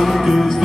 wonders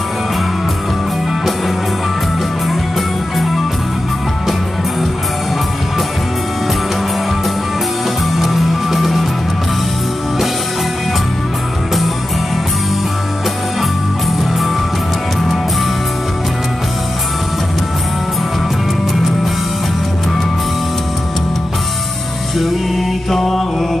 sentado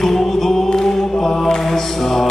todo pasa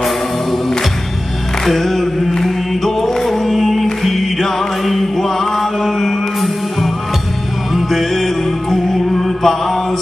el mundo gira igual de culpas